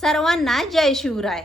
सर्वांना जय शिवराय.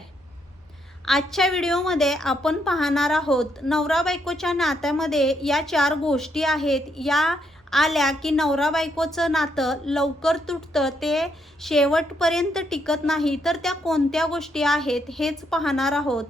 आजच्या व्हिडिओमध्ये आपण पाहणार आहोत नवरा बायकोच्या नात्यामध्ये या चार गोष्टी आहेत. या आल्या की नवरा बायकोचं नातं लवकर तुटतं ते शेवटपर्यंत टिकत नाही. तर त्या कोणत्या गोष्टी आहेत हेच पाहणार आहोत.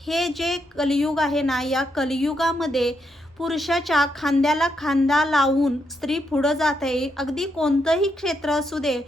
हे जे कलियुग आहे ना या कलियुगामध्ये पुरुषाच्या खांद्याला खांदा लावून स्त्री पुढं जात. आहे अगदी कोणतंही क्षेत्र असू दे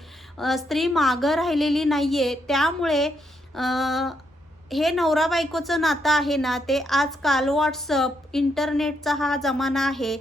स्त्री मागं राहिलेली नाही आहे त्यामुळे हे नवरा बायकोचं नातं आहे ना ते आजकाल व्हॉट्सअप इंटरनेटचा हा जमाना आहे.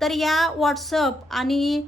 तर या व्हॉट्सअप आणि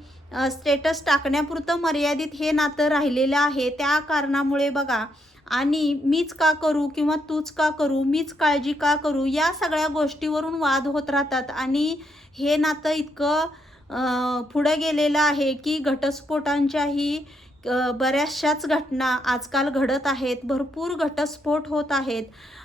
स्टेटस टाकण्यापुरतं मर्यादित हे नातं राहिलेलं आहे. त्या कारणामुळे बघा आणि मीच का करू किंवा तूच का करू मीच काळजी का करू या सगळ्या गोष्टीवरून वाद होत राहतात. आणि हे नातं इतकं पुढं गेलेलं आहे की घटस्फोटांच्याही बऱ्याचशाच घटना आजकाल घडत आहेत भरपूर घटस्फोट होत आहेत.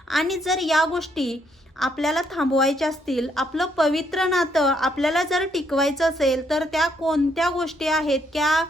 आणि जर या गोष्टी आपल्याला थांबवायच्या असतील आपलं पवित्र नातं आपल्याला जर टिकवायचं असेल तर त्या कोणत्या गोष्टी आहेत? त्या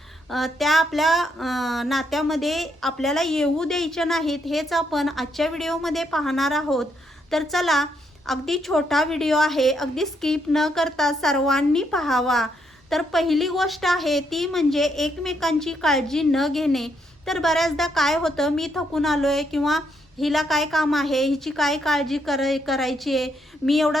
त्या आपल्या नात्यामध्ये आपल्याला येऊ द्यायच्या नाहीत हेच आपण आजच्या व्हिडिओमध्ये पाहणार आहोत. तर चला अगदी छोटा व्हिडिओ आहे अगदी स्किप न करता सर्वांनी पाहावा. तर पहिली गोष्ट आहे ती म्हणजे एकमेकांची काळजी न घेणे. तर बऱ्याचदा काय होतं मी थकून आलो आहे किंवा हिला काय काम आहे हिची काय काळजी कर करायची आहे मी एवढा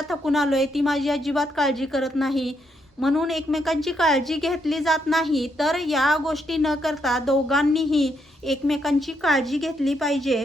थकून आलो आहे ती माझी अजिबात काळजी करत नाही. म्हणून एकमेकांची काळजी घेतली जात नाही. तर या गोष्टी न करता दोघांनीही एकमेकांची काळजी घेतली पाहिजे.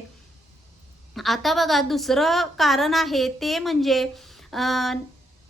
आता बघा दुसरं कारण आहे ते म्हणजे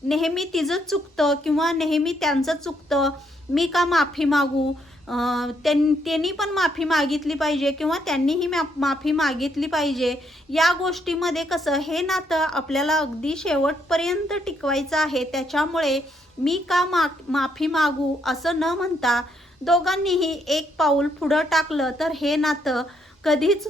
नेहमी तिचं चुकतं किंवा नेहमी त्यांचं चुकतं मी का माफी मागू? त्यां त्यांनी पण माफी मागितली पाहिजे किंवा त्यांनीही मा माफी मागितली पाहिजे. या गोष्टीमध्ये कसं हे नातं आपल्याला अगदी शेवटपर्यंत टिकवायचं आहे. त्याच्यामुळे मी का मा माफी मागू असं न म्हणता दोघांनीही एक पाऊल पुढं टाकलं तर हे नातं कधीच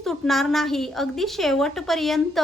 तुटणार नाही. अगदी शेवटपर्यंत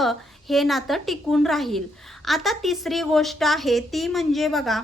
हे नातं टिकून राहील. आता तिसरी गोष्ट आहे ती म्हणजे बघा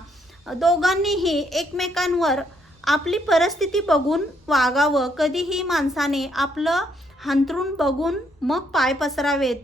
दोघांनीही एकमेकांवर आपली परिस्थिती बघून वागावं. कधीही माणसाने आपलं हांतरून बघून मग पाय पसरावेत.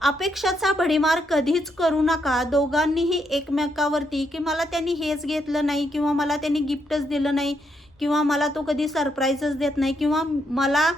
अपेक्षाचा भडीमार कधीच करू नका. दोघांनीही एकमेकावरती की मला त्यांनी हेच घेतलं नाही किंवा मला त्यांनी गिफ्टच दिलं नाही किंवा मला तो कधी सरप्राईजच देत नाही किंवा मला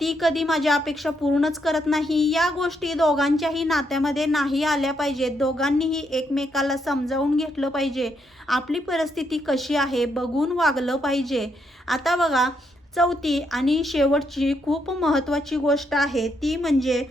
ती कधी माझ्या अपेक्षा पूर्णच करत नाही. या गोष्टी दोघांच्याही नात्यामध्ये नाही आल्या पाहिजेत. दोघांनीही एकमेकाला समजावून घेतलं पाहिजे. आपली परिस्थिती कशी आहे बघून वागलं पाहिजे. आता बघा चौथी आणि शेवटची खूप महत्त्वाची गोष्ट आहे. ती म्हणजे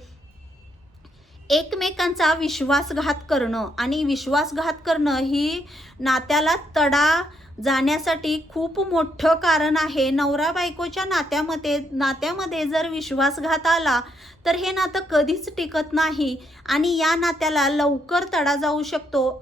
एकमेकांचा विश्वासघात करणं. आणि विश्वासघात करणं ही नात्याला तडा जाण्यासाठी खूप मोठं कारण आहे. नवरा बायकोच्या नात्यामध्ये नात्यामध्ये जर विश्वासघात आला तर हे नातं कधीच टिकत नाही आणि या नात्याला लवकर तडा जाऊ शकतो.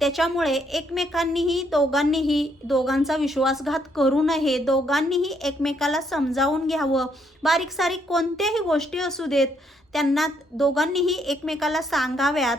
त्याच्यामुळे एकमेकांनीही दोघांनीही दोघांचा विश्वासघात करू नये. दोघांनीही एकमेकाला समजावून घ्यावं. बारीक सारीक कोणत्याही गोष्टी असू देत त्यांना दोघांनीही एकमेकाला सांगाव्यात.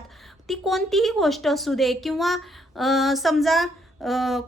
ती कोणतीही गोष्ट असू दे किंवा समजा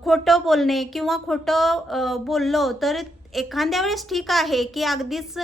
खोटं बोलणे किंवा खोटं बोललो तर एखाद्या वेळेस ठीक आहे की अगदीच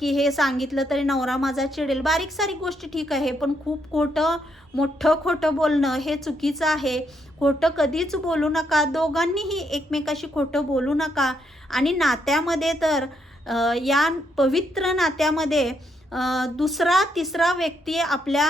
की हे सांगितलं तरी नवरा माझा चिडेल. बारीक सारीक गोष्टी ठीक आहे पण खूप खोटं मोठं खोटं बोलणं हे चुकीचं आहे. खोटं कधीच बोलू नका. दोघांनीही एकमेकाशी खोटं बोलू नका. आणि नात्यामध्ये तर या पवित्र नात्यामध्ये दुसरा तिसरा व्यक्ती आपल्या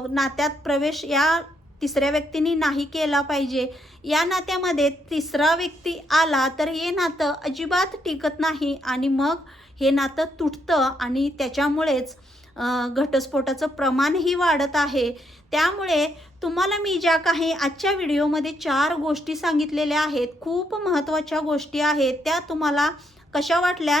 नात्यात प्रवेश या तिसऱ्या व्यक्तीने नाही केला पाहिजे. या नात्यामध्ये तिसरा व्यक्ती आला तर हे नातं अजिबात टिकत नाही आणि मग हे नातं तुटतं आणि त्याच्यामुळेच घटस्फोटाचं प्रमाणही वाढत आहे. त्यामुळे तुम्हाला मी ज्या काही आजच्या व्हिडिओमध्ये चार गोष्टी सांगितलेल्या आहेत खूप महत्त्वाच्या गोष्टी आहेत त्या तुम्हाला कशा वाटल्या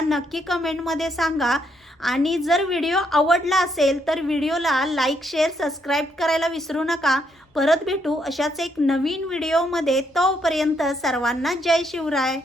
नक्की कमेंटमध्ये सांगा. आणि जर व्हिडिओ आवडला असेल तर व्हिडिओला लाईक शेअर सबस्क्राईब करायला विसरू नका. परत भेटू अशाच एक नवीन व्हिडिओमध्ये तोपर्यंत सर्वांना जय शिवराय.